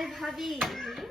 আরে ভাবি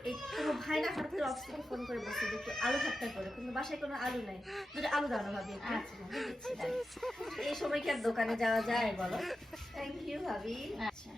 এই তোমার ভাই না হঠাৎ করে অফিস থেকে ফোন করে বসে একটু আলু ভর্তা করে কিন্তু বাসায় কোনো আলু নাই। দুটো আলু দাও না ভাবি। আচ্ছা দিচ্ছি তাই। এই সময় কি আর দোকানে যাওয়া যায় বলো? থ্যাংক ইউ ভাবি। আচ্ছা।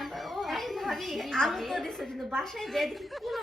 আবার ও এই ভাবি আলু তো দিছো কিন্তু বাসায় যাই দেখি কোনো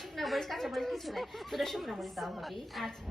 শুকনা মরিচ কাঁচা মরিচ কিছু নাই। দুটো শুকনা মরিচ দাও ভাবি। আচ্ছা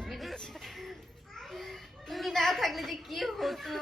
তুমি না থাকলে যে কি হতো?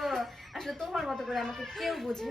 আসলে তোমার মতো করে আমাকে কেউ বুঝে।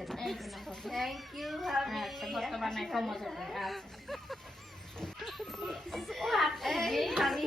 থ্যাংক ইউ ভাবি। আচ্ছা মজা করে। আচ্ছা। ও এই ভাবি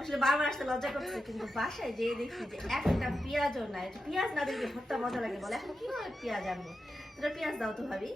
আসলে বারবার আসতে লজ্জা করছে কিন্তু বাসায় যেয়ে দেখি যে একটা পেঁয়াজও নাই। পেঁয়াজ না দিলে ভর্তা মজা লাগে বলে। এখন কীভাবে পেঁয়াজ আনব? তোরা পেঁয়াজ দাও তো ভাবি।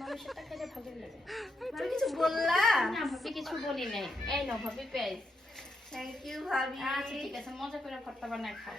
মানুষেরটা খেলে ভালো লাগে আমি কিছু বললাম? না ভাবি কিছু বলি নাই। এই নাও ভাবি পেঁয়াজ। থ্যাংক ইউ ভাবি। ঠিক আছে মজা করে ভর্তা বানাই খাও।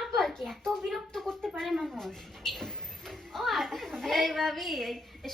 আবার কি এত বিরক্ত করতে পারে মানুষ? ও আচ্ছা এই ভাবি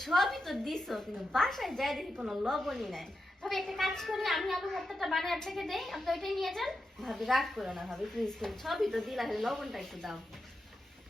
সবই তো দিছো কিন্তু বাসায় যাই দেখি কোনো লবণই নাই। তবে একটা কাজ করি আমি আলু ভর্তাটা বানাই আপনাকে দেই আপনি ওইটাই নিয়ে যান। ভাবি রাগ করো না ভাবি প্লিজ তুমি সবই তো দিলা লবণটা একটু দাও।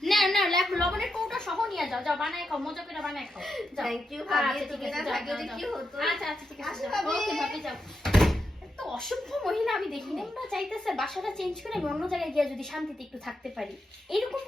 না না লবণের কৌটা সহ নিয়ে যাও যাও বানাই খাও মজা করে বানাই খাও। থ্যাংক ইউ ভাবি আচ্ছা, তুমি না থাকলে। কি হতো? আচ্ছা আচ্ছা ঠিক আছে ভাবি। ওকে ভাবি যাও। এত অসভ্য মহিলা আমি দেখি তোমরা চাইতেছে বাসাটা চেঞ্জ করে আমি অন্য জায়গায় গিয়ে যদি শান্তিতে একটু থাকতে পারি। এরকম